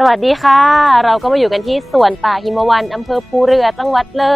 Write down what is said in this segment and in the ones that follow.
สวัสดีค่ะ เราก็มาอยู่กันที่สวนป่าหิมวันอำเภอภูเรือจังหวัดเล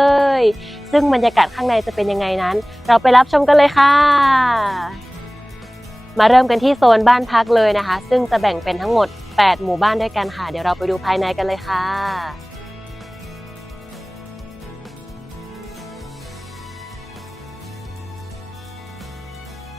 ย ซึ่งบรรยากาศข้างในจะเป็นยังไงนั้น เราไปรับชมกันเลยค่ะ มาเริ่มกันที่โซนบ้านพักเลยนะคะ ซึ่งจะแบ่งเป็นทั้งหมด 8 หมู่บ้านด้วยกันค่ะ เดี๋ยวเราไปดูภายในกันเลยค่ะ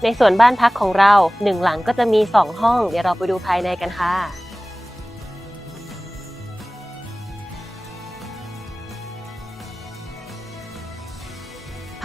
ในส่วนบ้านพักของเราหนึ่งหลังก็จะมี 2 ห้อง เดี๋ยวเราไปดูภายในกันค่ะ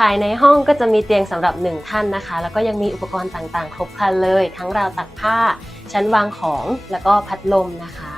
ภายในห้องก็จะมีเตียงสำหรับหนึ่งท่านนะคะ แล้วก็ยังมีอุปกรณ์ต่างๆ ครบครันเลย ทั้งราวตักผ้า ชั้นวางของแล้วก็พัดลมนะคะ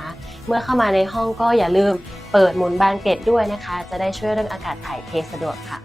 เมื่อเข้ามาในห้องก็อย่าลืมเปิดหมุนบานเกล็ดด้วยนะคะ จะได้ช่วยเรื่องอากาศถ่ายเทสะดวกค่ะ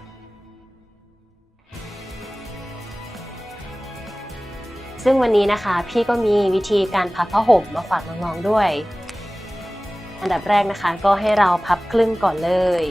ซึ่งวันนี้นะคะพี่ก็มีวิธีการพับผ้าห่มมาฝากน้องๆด้วย อันดับแรกนะคะก็ให้เราพับครึ่งก่อนเลย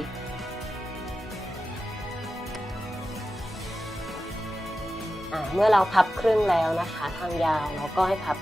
เมื่อเราพับครึ่งแล้วนะคะ ทางยาวเราก็ให้พับ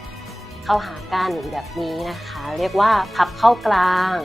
เข้าหากันแบบนี้นะคะ เรียกว่าพับเข้ากลาง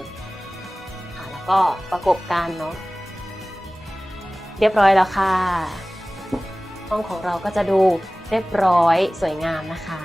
ค่ะแล้วก็ประกบกันเนาะเรียบร้อยแล้วค่ะ ห้องของเราก็จะดูเรียบร้อยสวยงามนะคะ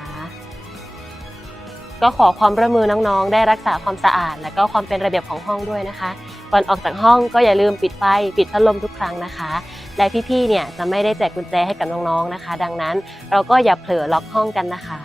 ก็ขอความร่วมมือน้องๆ ได้รักษาความสะอาด และก็ความเป็นระเบียบของห้องด้วยนะคะ ก่อนออกจากห้องก็อย่าลืมปิดไฟ ปิดพัดลมทุกครั้งนะคะและพี่ๆเนี่ยจะไม่ได้แจกกุญแจให้กับน้องๆนะคะ ดังนั้นเราก็อย่าเผลอล็อกห้องกันนะคะ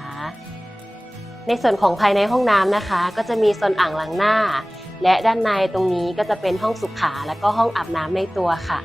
ในส่วนของภายในห้องน้ำนะคะ ก็จะมีโซนอ่างล้างหน้า และด้านในตรงนี้ก็จะเป็นห้องสุขาและก็ห้องอาบน้ำในตัวค่ะ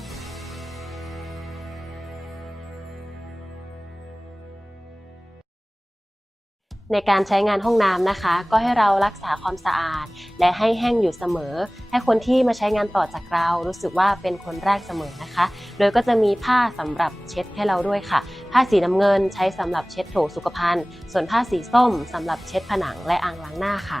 ในการใช้งานห้องน้ำนะคะ ก็ให้เรารักษาความสะอาด และให้แห้งอยู่เสมอ ให้คนที่มาใช้งานต่อจากเรา รู้สึกว่าเป็นคนแรกเสมอนะคะ โดยก็จะมีผ้าสำหรับเช็ดให้เราด้วยค่ะ ผ้าสีน้ำเงินใช้สำหรับเช็ดโถสุขภัณฑ์ ส่วนผ้าสีส้มสำหรับเช็ดผนังและอ่างล้างหน้าค่ะ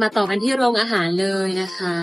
มาต่อกันที่โรงอาหารเลยนะคะ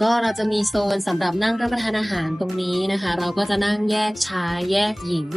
ก็เราจะมีโซนสำหรับนั่งรับประทานอาหารตรงนี้นะคะ เราก็จะนั่งแยกชายแยกหญิง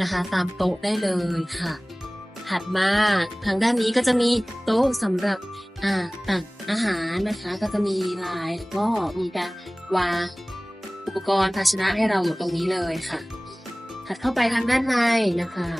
นะคะ ตามโต๊ะได้เลยค่ะ ถัดมาทางด้านนี้ก็จะมีโต๊ะสำหรับอ่าตักอาหารนะคะ ก็จะมีลายก็มีการวางอุปกรณ์ภาชนะให้เราอยู่ตรงนี้เลยค่ะ ถัดเข้าไปทางด้านในนะคะ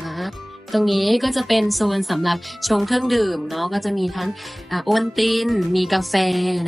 ตรงนี้ก็จะเป็นโซนสำหรับชงเครื่องดื่มเนาะก็จะมีทั้งอ่าโอวัลติน มีกาแฟ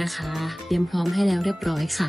นะคะ เตรียมพร้อมให้แล้วเรียบร้อยค่ะ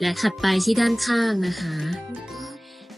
และถัดไปที่ด้านข้างนะคะ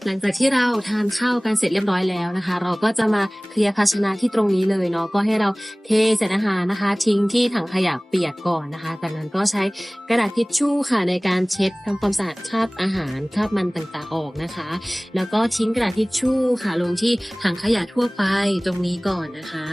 หลังจากที่เราทานข้าวกันเสร็จเรียบร้อยแล้วนะคะ เราก็จะมาเคลียร์ภาชนะที่ตรงนี้เลยเนาะก็ให้เราเทเศษอาหารนะคะ ทิ้งที่ถังขยะเปียกก่อนนะคะจากนั้นก็ใช้กระดาษทิชชู่ค่ะในการเช็ดทำความสะอาดคราบอาหารคราบมันต่างๆออกนะคะ แล้วก็ทิ้งกระดาษทิชชู่ค่ะลงที่ถังขยะทั่วไปตรงนี้ก่อนนะคะ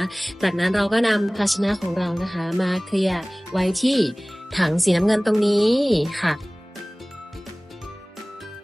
จากนั้นเราก็นำภาชนะของเรานะคะ มาเคลียร์ไว้ที่ถังสีน้ำเงินตรงนี้ค่ะ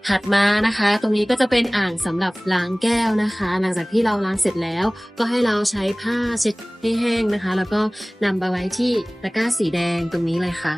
ถัดมานะคะ ตรงนี้ก็จะเป็นอ่างสำหรับล้างแก้วนะคะ หลังจากที่เราล้างเสร็จแล้ว ก็ให้เราใช้ผ้าเช็ดให้แห้งนะคะ แล้วก็นำไปไว้ที่ตะกร้าสีแดงตรงนี้เลยค่ะ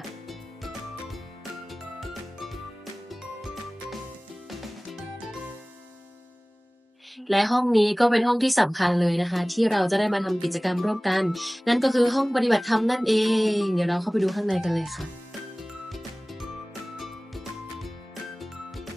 และห้องนี้ก็เป็นห้องที่สำคัญเลยนะคะ ที่เราจะได้มาทำกิจกรรมร่วมกัน นั่นก็คือห้องปฏิบัติธรรมนั่นเอง เดี๋ยวเราเข้าไปดูข้างในกันเลยค่ะ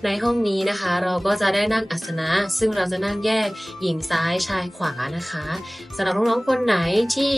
ในห้องนี้นะคะ เราก็จะได้นั่งอัสนะ ซึ่งเราจะนั่งแยกหญิงซ้ายชายขวานะคะสำหรับน้องๆคนไหนที่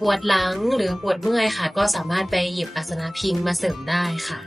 ปวดหลังหรือปวดเมื่อยค่ะ ก็สามารถไปหยิบอัสนะพิงมาเสริมได้ค่ะ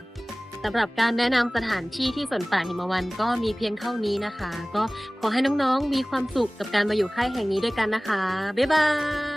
สำหรับการแนะนำสถานที่ที่สวนป่าหิมวันก็มีเพียงเท่านี้นะคะ ก็ขอให้น้องๆมีความสุขกับการมาอยู่ค่ายแห่งนี้ด้วยกันนะคะ บ๊ายบาย